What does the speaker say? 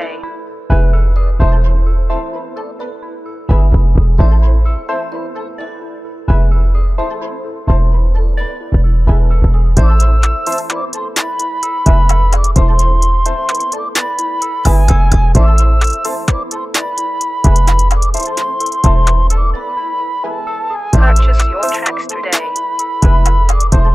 day.